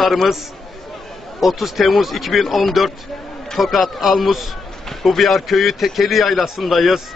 dostlarımız 30 Temmuz 2014 Tokat Almus Hubiyar Köyü Tekeli Yaylası'ndayız.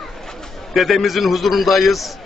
Dedemizin huzurundayız.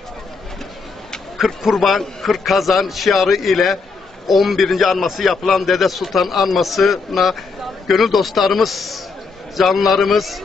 40 kurban, 40 kazan şiarı ile 11. anması yapılan Dede Sultan anmasına gönül dostlarımız, canlarımız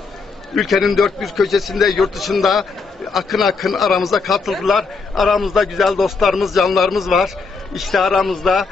ülkenin dört bir köşesinde, yurt dışında akın akın aramıza katıldılar. Aramızda güzel dostlarımız, canlarımız var. İşte aramızda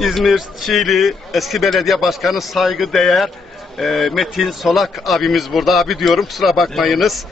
İzmir Çiğli eski belediye başkanı saygıdeğer e, Metin Solak abimiz burada. Abi diyorum kusura bakmayınız.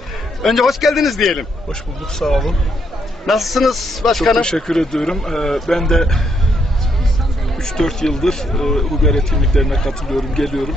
Önce hoş geldiniz diyelim. Hoş bulduk, sağ olun. Nasılsınız Çok başkanım? teşekkür ediyorum. Ee, ben de 3-4 yıldır e, Huber etkinliklerine katılıyorum, geliyorum.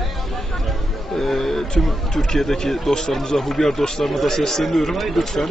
Ee, tüm Türkiye'deki dostlarımıza, Huber dostlarına da sesleniyorum. Lütfen e,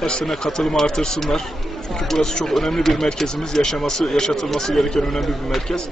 her sene katılımı artırsınlar. Çünkü burası çok önemli bir merkezimiz. Yaşaması, yaşatılması gereken önemli bir merkez.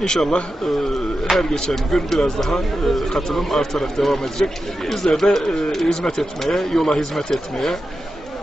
İnşallah e, her geçen gün biraz daha e, katılım artarak devam edecek. Bizler de e, hizmet etmeye, yola hizmet etmeye,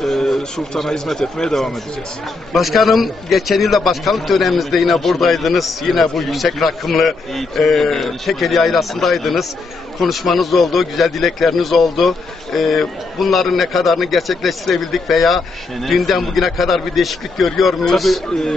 e, sultana hizmet etmeye devam edeceğiz. Başkanım geçen yılda başkanlık döneminizde yine buradaydınız. Yine bu yüksek rakımlı e, Tekeli Yaylası'ndaydınız. Konuşmanız oldu, güzel dilekleriniz oldu. E, bunların ne kadarını gerçekleştirebildik veya dünden bugüne kadar bir değişiklik görüyor muyuz? Tabii e,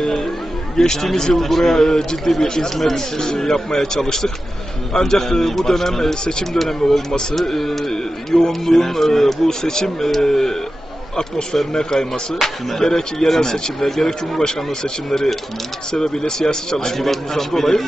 geçtiğimiz yıl buraya e, ciddi bir hizmet e, yapmaya çalıştık. Ancak e, bu dönem e, seçim dönemi olması, e, yoğunluğun e, bu seçim e, atmosferine kayması, gerek yerel seçimler, gerek Cumhurbaşkanlığı seçimleri sebebiyle siyasi çalışmalarımızdan dolayı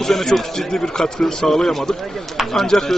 bu sene çok ciddi bir katkı sağlayamadık. Ancak e,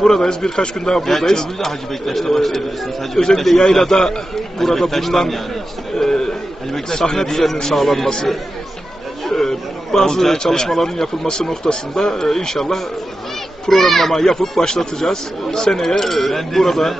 buradayız, birkaç gün daha buradayız. De Hacı Bektaş'ta başlayabilirsiniz. Hacı Özellikle Bektaş'ın yaylada burada bulunan yani. e, sahne düzeninin sağlanması, e, bazı Olacak çalışmaların yapılması noktasında e, inşallah programlama yapıp başlatacağız. E, Seneye e, burada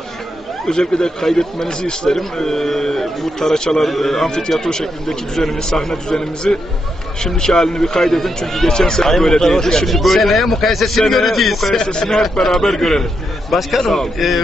özellikle de kaydetmenizi isterim. E, bu Taraçalar e, amfiteyatro şeklindeki düzenimiz, sahne düzenimizi şimdiki halini bir kaydedin. Çünkü geçen sene böyle değildi. Şimdi böyle Seneye mukayesesini seneye göreceğiz. mukayesesini hep beraber görelim. Sağ Başkanım olun. e,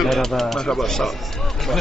Merhaba, sağ olun.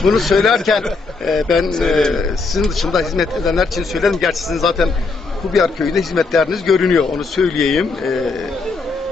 Bunu söylerken e, ben e, sizin dışında hizmet edenler için söyledim. Gerçi sizin zaten Hubiyar Köyü'nde hizmetleriniz görünüyor. Onu söyleyeyim. E,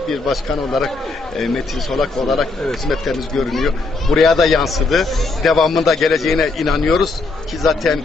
bir başkan olarak, e, Metin Solak olarak hizmetleriniz görünüyor. Buraya da yansıdı. Devamında geleceğine inanıyoruz ki zaten e,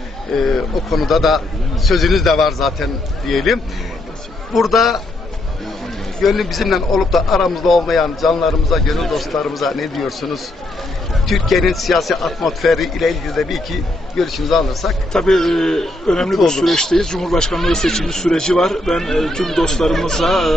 o konuda da sözünüz de var zaten diyelim. Burada gönlü bizimle olup da aramızda olmayan canlarımıza, gönül dostlarımıza ne diyorsunuz? Türkiye'nin siyasi atmosferi ile ilgili de bir iki görüşünüzü alırsak. Tabii e, önemli bir Olur. süreçteyiz. Cumhurbaşkanlığı seçimi süreci var. Ben e, tüm dostlarımıza e,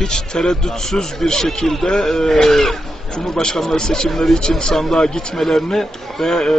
hiç tereddütsüz bir şekilde e, Cumhurbaşkanlığı seçimleri için sandığa gitmelerini ve e,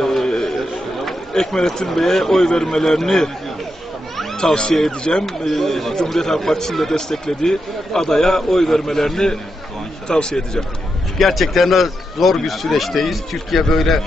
e, Ekmelettin Bey'e oy vermelerini tavsiye edeceğim. E, Cumhuriyet Halk Partisi'nin de desteklediği adaya oy vermelerini tavsiye edeceğim. Gerçekten de zor bir süreçteyiz. Türkiye böyle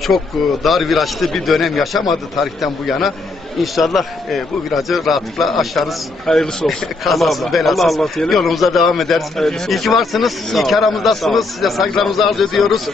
çok e, dar virajlı bir dönem yaşamadı tarihten bu yana. İnşallah e, bu virajı rahatlıkla aşarız. Hayırlısı olsun. Kazasız Allah belasız Allah Allah yolumuza devam ederiz. Hayırlısı İyi ki varsınız, iyi ki aramızdasınız. Size saygılarımızı arz ediyoruz.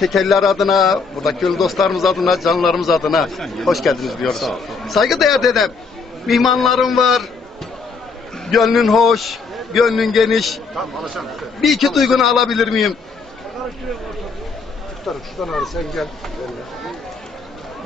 Tekeller adına, buradaki yol dostlarımız adına, canlarımız adına hoş geldiniz diyoruz. Saygıdeğer dedem, mihmanlarım var, gönlün hoş, gönlün geniş. Bir iki duygunu alabilir miyim?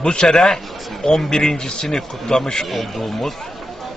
Bu sene 11.sini kutlamış olduğumuz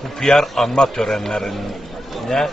Hupiyar anma törenlerine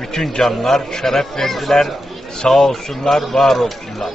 bütün canlar şeref verdiler. Sağ olsunlar, var olsunlar.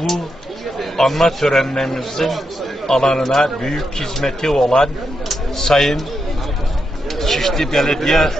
Bu anma törenlerimizin alanına büyük hizmeti olan Sayın Şişli Belediye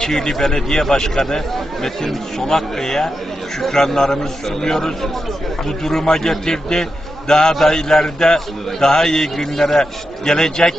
Çiğli Belediye Başkanı Metin Solak Bey'e şükranlarımızı sunuyoruz. Bu duruma getirdi. Daha da ileride daha iyi günlere gelecek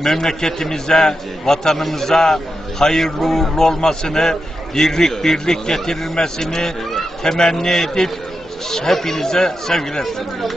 memleketimize, vatanımıza hayırlı uğurlu olmasını, birlik birlik getirilmesini temenni edip hepinize sevgiler sunuyorum.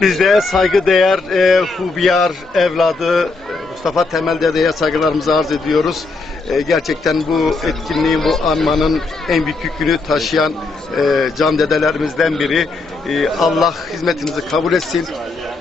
Biz de saygıdeğer e, Hubiyar evladı e, Mustafa Temel Dede'ye saygılarımızı arz ediyoruz. E, gerçekten bu etkinliğin, bu anmanın en büyük yükünü taşıyan e, can dedelerimizden biri. E, Allah hizmetinizi kabul etsin.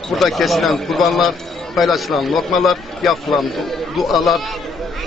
Burada kesilen kurbanlar paylaşılan lokmalar, yapılan du- dualar,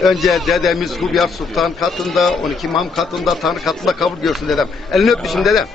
önce dedemiz Hubiyar Sultan katında, 12 imam katında, Tanrı katında kabul görsün dedem. Elini öpmüşüm dedem.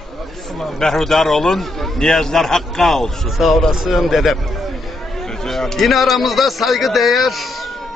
Berhudar olun, niyazlar hakka olsun. Sağ olasın dedem. Yine aramızda saygıdeğer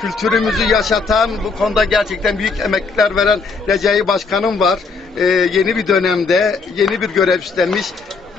kültürümüzü yaşatan, bu konuda gerçekten büyük emekler veren Recai Başkanım var. Ee, yeni bir dönemde yeni bir görev üstlenmiş.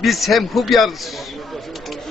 Biz hem Hubyar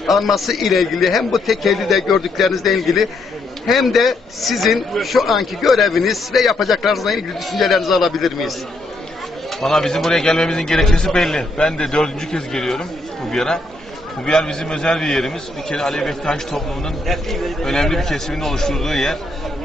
anması ile ilgili hem bu tekeli de gördüklerinizle ilgili hem de sizin şu anki göreviniz ve yapacaklarınızla ilgili düşüncelerinizi alabilir miyiz? Valla bizim buraya gelmemizin gerekçesi belli. Ben de dördüncü kez geliyorum Hubiyar'a. Hubiyar bizim özel bir yerimiz. Bir kere Alevi Bektaş toplumunun önemli bir kesiminin oluşturduğu yer.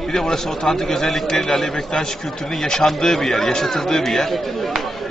Bir de burası otantik özellikleriyle Alevi Bektaş kültürünün yaşandığı bir yer, yaşatıldığı bir yer.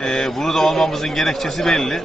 Ee, burada olmamızın gerekçesi belli.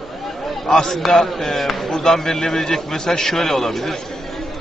Aslında e, buradan verilebilecek mesaj şöyle olabilir.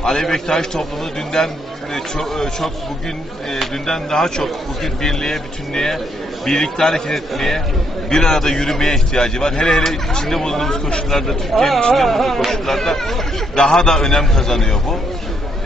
Alevi Bektaş toplumu dünden e, çok, e, çok bugün e, dünden daha çok bugün birliğe, bütünlüğe, birlikte hareket etmeye, bir arada yürümeye ihtiyacı var. Hele hele içinde bulunduğumuz koşullarda, Türkiye'nin içinde bulunduğu koşullarda daha da önem kazanıyor bu.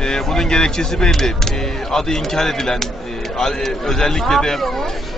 E, bunun gerekçesi belli. E, adı inkar edilen, e, e, özellikle de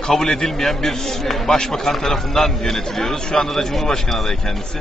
kabul edilmeyen bir başbakan tarafından yönetiliyoruz. Şu anda da Cumhurbaşkanı adayı kendisi.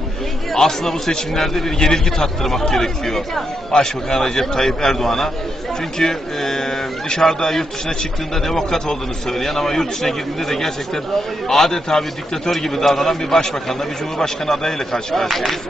Aslında bu seçimlerde bir yenilgi tattırmak gerekiyor Başbakan Recep Tayyip Erdoğan'a. Çünkü e, dışarıda yurt dışına çıktığında demokrat olduğunu söyleyen ama yurt dışına girdiğinde de gerçekten adeta bir diktatör gibi davranan bir başbakanla bir cumhurbaşkanı adayıyla karşı karşıyayız.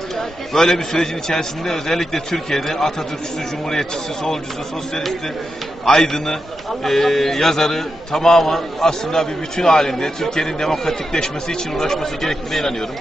Böyle bir sürecin içerisinde özellikle Türkiye'de Atatürkçüsü, Cumhuriyetçisi, solcusu, sosyalisti, aydını, e, yazarı tamamı aslında bir bütün halinde Türkiye'nin demokratikleşmesi için uğraşması gerektiğine inanıyorum.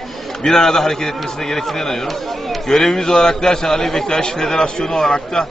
Bir arada hareket etmesine gerektiğine inanıyorum. Görevimiz olarak dersen Ali Bektaş Federasyonu olarak da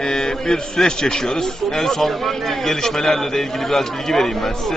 e, bir süreç yaşıyoruz. En son gelişmelerle de ilgili biraz bilgi vereyim ben size.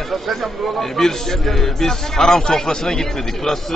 E, bir e, biz haram sofrasına gitmedik. Burası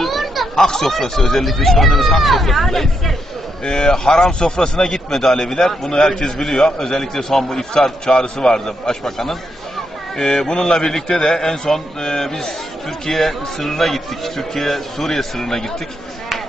hak sofrası özellikle şu anda hak sofrasındayız. E, haram sofrasına gitmedi Aleviler. Bunu herkes biliyor. Özellikle son bu iftar çağrısı vardı Başbakan'ın. E, bununla birlikte de en son e, biz Türkiye sınırına gittik. Türkiye Suriye sınırına gittik.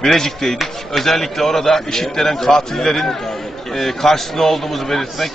Bilecik'teydik. Özellikle orada IŞİD denen katillerin e, karşısında olduğumuzu belirtmek.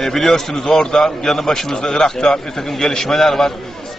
E, biliyorsunuz orada yanı başımızda Irak'ta bir takım gelişmeler var.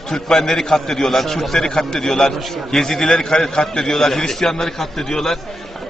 Türkmenleri katlediyorlar, Kürtleri katlediyorlar, Yezidileri katlediyorlar, Hristiyanları katlediyorlar.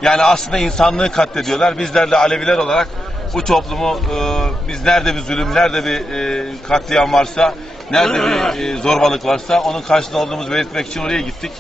Yani aslında insanlığı katlediyorlar. Bizler de Aleviler olarak bu toplumu e, biz nerede bir zulüm, nerede bir e, katliam varsa, nerede bir e, zorbalık varsa onun karşısında olduğumuzu belirtmek için oraya gittik.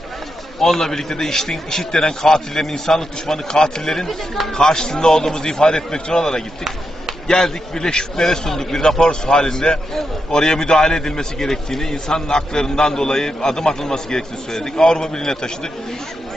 Onunla birlikte de IŞİD'in, IŞİD denen katillerin, insanlık düşmanı katillerin karşısında olduğumuzu ifade etmek için oralara gittik. Geldik Birleşmiş sunduk bir rapor halinde oraya müdahale edilmesi gerektiğini, insan haklarından dolayı adım atılması gerektiğini söyledik. Avrupa Birliği'ne taşıdık.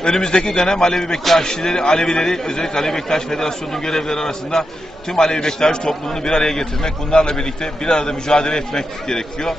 Önümüzdeki dönem Alevi Bektaşileri, Alevileri, özellikle Alevi Bektaş Federasyonu'nun görevleri arasında tüm Alevi Bektaş toplumunu bir araya getirmek, bunlarla birlikte bir arada mücadele etmek gerekiyor.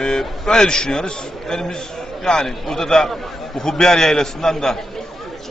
Ee, böyle düşünüyoruz. Önümüz yani burada da bu Hubbiyar Yaylası'ndan da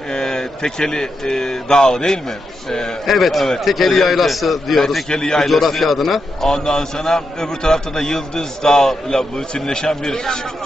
e, Tekeli e, Dağı değil mi? E, Evet, Tekeli özellikle- Yaylası diyoruz Tekeli bu Yaylası. coğrafya adına. Ondan sonra öbür tarafta da Yıldız Dağı'yla bütünleşen bir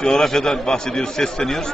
coğrafyadan bahsediyoruz, sesleniyoruz.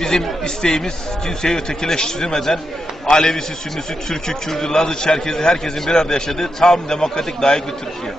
Bizim isteğimiz kimseyi ötekileştirmeden Alevisi, Sünnisi, Türkü, Kürdü, Lazı, Çerkezi herkesin bir arada yaşadığı tam demokratik, layık bir Türkiye.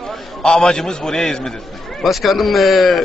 Amacımız buraya hizmet etmek. Başkanım eee,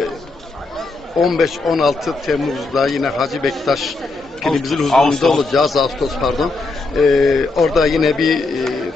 15-16 Temmuz'da yine Hacı Bektaş kilimizin huzurunda olacağız. Ağustos pardon. Eee, orada yine bir eee,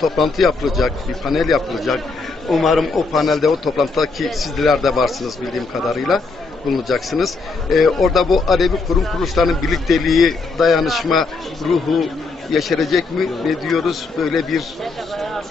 toplantı yapılacak, bir panel yapılacak. Umarım o panelde, o toplantıda ki sizler de varsınız bildiğim kadarıyla bulunacaksınız. Eee, orada bu Alevi kurum kuruluşlarının birlikteliği, dayanışma ruhu yeşerecek mi? Ne diyoruz? Böyle bir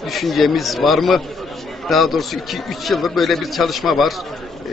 düşüncemiz var mı? Daha doğrusu 2-3 yıldır böyle bir çalışma var. Ee,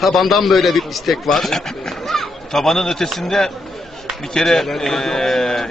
tabandan böyle bir istek var. tabanın ötesinde bir kere eee,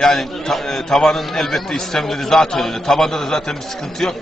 yani ta- e, tavanın elbette istemleri zaten öyle. Tabanda da zaten bir sıkıntı yok.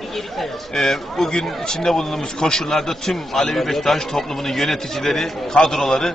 Eee, bugün içinde bulunduğumuz koşullarda tüm Alevi Bektaş toplumunun yöneticileri, kadroları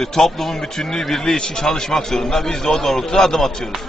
e, toplumun bütünlüğü, birliği için çalışmak zorunda. Biz de o doğrultuda adım atıyoruz.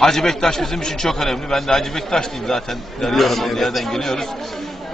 Hacı Bektaş bizim için çok önemli. Ben de Hacı Bektaşlıyım zaten. Biliyorum, evet. yerden geliyoruz.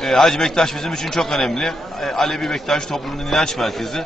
E, Hacı Bektaş bizim için çok önemli. E, Alevi Bektaş toplumunun inanç merkezi.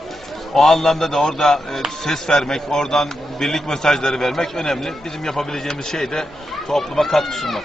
O anlamda da orada e, ses vermek, oradan birlik mesajları vermek önemli. Bizim yapabileceğimiz şey de topluma katkı sunmak.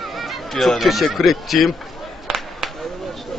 Bir Çok teşekkür ettiğim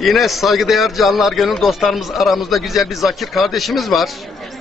Yine saygıdeğer canlar gönül dostlarımız aramızda güzel bir Zakir kardeşimiz var.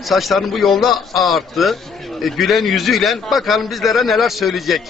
Saçlarını bu yolda ağarttı. E, gülen yüzüyle bakalım bizlere neler söyleyecek.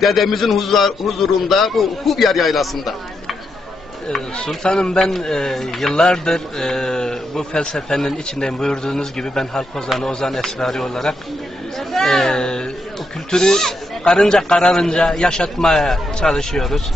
Dedemizin huzur- huzurunda bu Hubyar yaylasında. Ee, Sultanım ben e, yıllardır e, bu felsefenin içindeyim buyurduğunuz gibi ben halk ozanı, ozan esrarı olarak e, o kültürü karınca kararınca yaşatmaya çalışıyoruz.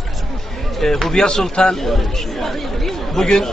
E, Hubya Sultan bugün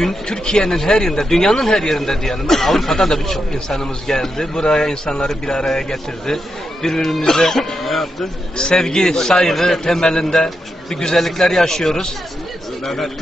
dün, Türkiye'nin her yerinde, dünyanın her yerinde diyelim. Avrupa'da da birçok insanımız geldi. Buraya insanları bir araya getirdi. Birbirimize sevgi, saygı temelinde bir güzellikler yaşıyoruz.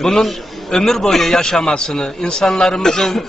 Bunun ömür boyu yaşamasını, insanlarımızın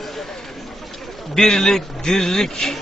birlik, dirlik,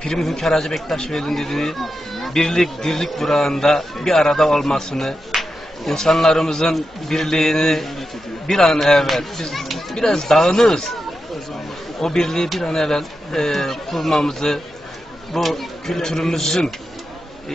Prim Hünkar Hacı Bektaş Veli'nin dediği birlik, dirlik burağında bir arada olmasını, insanlarımızın birliğini bir an evvel, biz biraz dağınığız. O birliği bir an evvel e, kurmamızı, bu kültürümüzün,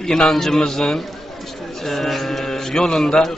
inancımızın e, yolunda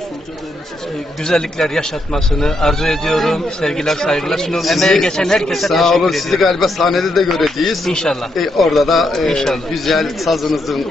güzellikler yaşatmasını arzu ediyorum. Sevgiler, saygılar sunuyorum. Emeğe geçen herkese Sağ olun. Sizi galiba sahnede de göreceğiz. İnşallah. E, orada da e, İnşallah. güzel sazınızın,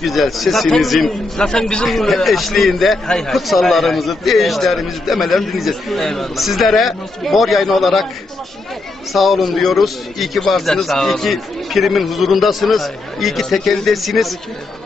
güzel sesinizin Zaten, zaten bizim e, eşliğinde Hay hay, kutsallarımızı, deyişlerimizi, demelerini dinleyeceğiz. Eyvallah. Sizlere Mor Yayın olarak sağ olun diyoruz. İyi ki varsınız. İyi ki primin huzurundasınız. Hay hay, İyi ki tekelidesiniz.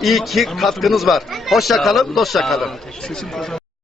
İyi ki katkınız var. Hoşça kalın, dostça kalın.